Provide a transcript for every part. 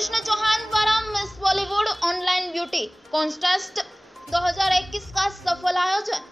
कृष्ण चौहान द्वारा miss Bollywood online beauty contest 2021 का सफल आयोजन।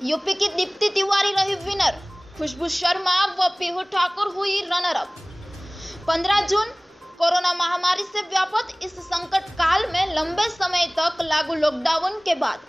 यूपी की दीप्ति तिवारी रही विनर खुशबू शर्मा व पीहू ठाकुर हुई रनर अप 15 जून, कोरोना महामारी से व्यापक इस संकट काल में लंबे समय तक लागू लॉकडाउन के बाद।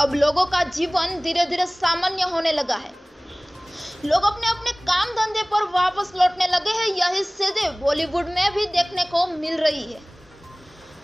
अब लोगों का जीवन धीरे धीरे सामान्य होने लगा है। लोग अपने अपने काम धंधे पर वापस लौटने लगे हैं। यही सीधे बॉलीवुड में भी देखने को मिल रही है।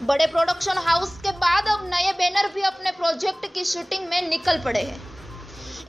बड़े प्रोडक्शन हाउस के बाद अब नए बैनर भी अपने प्रोजेक्ट की शूटिंग में निकल पड़े हैं।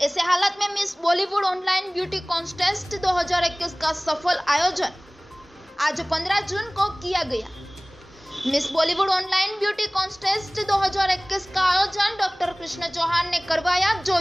ऐसे हालत में miss Bollywood online beauty contest 2021 का सफल आयोजन आज 15 जून को किया गया। Miss Bollywood online beauty contest 2021 का आयोजन डॉक्टर कृष्ण चौहान ने करवाया, जो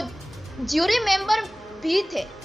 ज्यूरी मेंबर भी थे।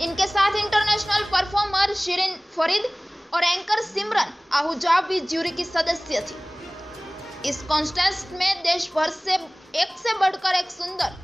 इनके साथ इंटरनेशनल परफॉर्मर शिरिन फरीद और एंकर सिमरन आहूजा भी ज्यूरी की सदस्य थी। इस कॉन्टेस्ट में देश भर से एक से बढ़कर एक सुंदर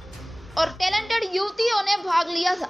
और टैलेंटेड युवतियों ने भाग लिया था।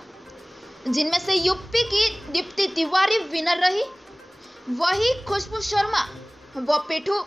जिनमें से यूपी की दीप्ति तिवारी विनर रही, वही खुशबू शर्मा, व पिठू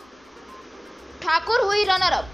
ठाकुर हुई रनर अप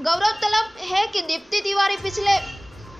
गौरव तलब है कि दीप्ति तिवारी पिछले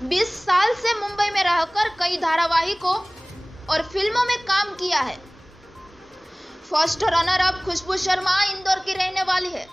20 साल से मुंबई में रहकर कई धारावाहिकों और फ़िल्मों में काम किया है। First runner up Khushboo Sharma Indore की रहने वाली है।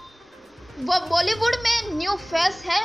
वह बॉलीवुड में न्यू फेस है।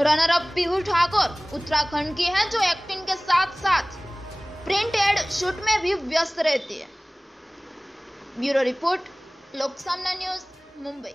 रनर अप पीहू ठाकुर उत्तराखंड की है, जो एक्टिंग के साथ साथ प्रिंट एड शूट में भी व्यस्त रहती है। ब्यूरो रिपोर्ट लोक सामना न्यूज़, मुंबई।